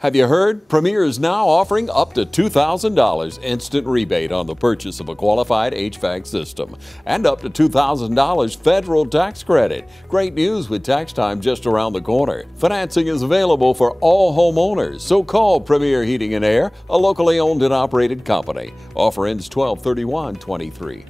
Have you heard? Premier is now offering up to $2,000 instant rebate on the purchase of a qualified HVAC system and up to $2,000 federal tax credit. Great news with tax time just around the corner. Financing is available for all homeowners, so call Premier Heating and Air, a locally owned and operated company. Offer ends 1231 23.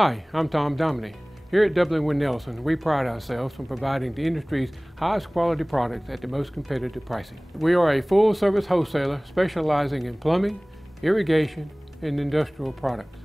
Hi, I'm Tom Dominey. Here at Dublin Winnelson, we pride ourselves on providing the industry's highest quality products at the most competitive pricing. We are a full-service wholesaler specializing in plumbing, irrigation, and industrial products.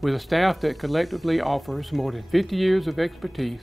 With a staff that collectively offers more than 50 years of expertise,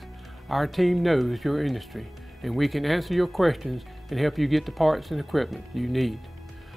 our team knows your industry, and we can answer your questions and help you get the parts and equipment you need.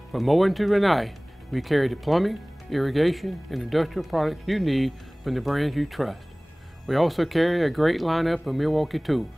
From Moen to Rinnai, we carry the plumbing, irrigation, and industrial products you need from the brands you trust. We also carry a great lineup of Milwaukee tools.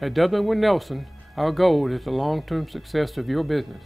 At Dublin Winnelson, our goal is the long-term success of your business.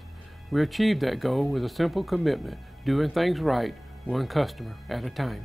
We achieve that goal with a simple commitment, doing things right, one customer at a time.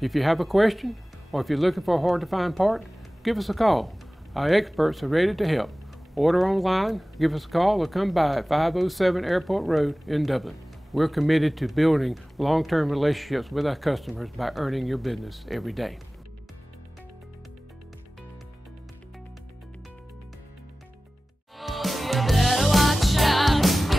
If you have a question, or if you're looking for a hard-to-find part, give us a call. Our experts are ready to help. Order online, give us a call, or come by at 507 Airport Road in Dublin. We're committed to building long-term relationships with our customers by earning your business every day.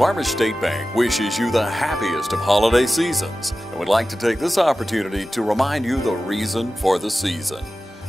Farmers State Bank wishes you the happiest of holiday seasons and would like to take this opportunity to remind you the reason for the season.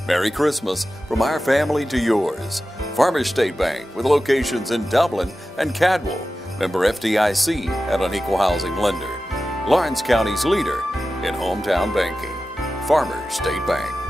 Merry Christmas from our family to yours. Farmers State Bank with locations in Dublin and Cadwell. Member FDIC and an equal housing lender. Laurens County's leader in hometown banking. Farmers State Bank.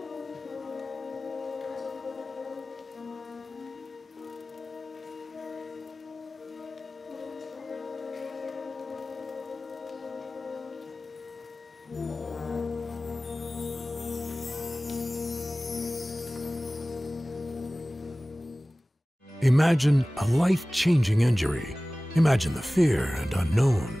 Imagine a life changing injury. Imagine the fear and unknown.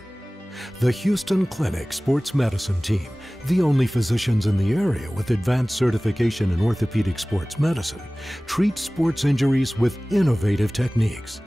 The Hughston Clinic Sports Medicine Team, the only physicians in the area with advanced certification in orthopedic sports medicine, treats sports injuries with innovative techniques.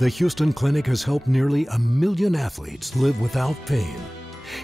The Hughston Clinic has helped nearly a million athletes live without pain.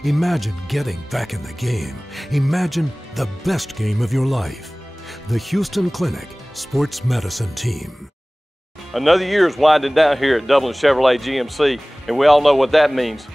Imagine getting back in the game. Imagine the best game of your life. The Hughston Clinic Sports Medicine Team. Another year is winding down here at Dublin Chevrolet GMC, and we all know what that means.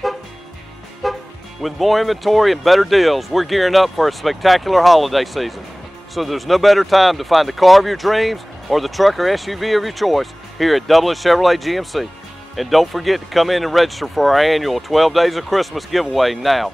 With more inventory and better deals, we're gearing up for a spectacular holiday season. So there's no better time to find the car of your dreams or the truck or SUV of your choice here at Dublin Chevrolet GMC. And don't forget to come in and register for our annual 12 Days of Christmas giveaway now.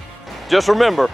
Just remember,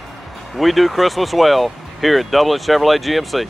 we do Christmas well here at Dublin Chevrolet GMC.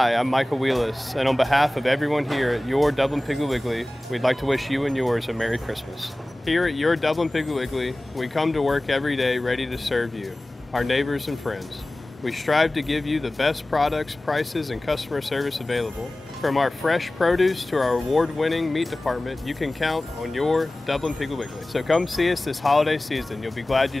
Hi, I'm Michael Wheelis, and on behalf of everyone here at your Dublin Piggly Wiggly, we'd like to wish you and yours a Merry Christmas. Here at your Dublin Piggly Wiggly, we come to work every day ready to serve you, our neighbors and friends. We strive to give you the best products, prices, and customer service available. From our fresh produce to our award-winning meat department, you can count on your Dublin Piggly Wiggly. So come see us this holiday season. You'll be glad you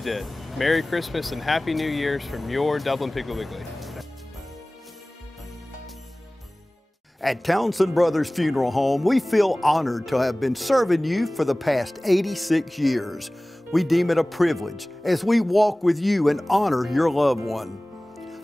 did. Merry Christmas and Happy New Year's from your Dublin Piggly Wiggly. At Townsend Brothers Funeral Home, we feel honored to have been serving you for the past 86 years. We deem it a privilege as we walk with you and honor your loved one.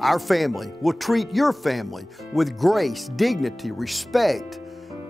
Our family will treat your family with grace, dignity, respect.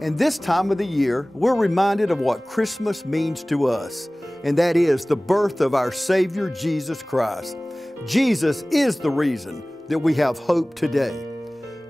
And this time of the year, we're reminded of what Christmas means to us, and that is the birth of our Savior Jesus Christ. Jesus is the reason that we have hope today.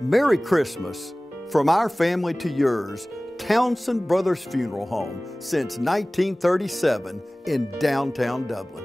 Merry Christmas from our family to yours, Townsend Brothers Funeral Home since 1937 in downtown Dublin.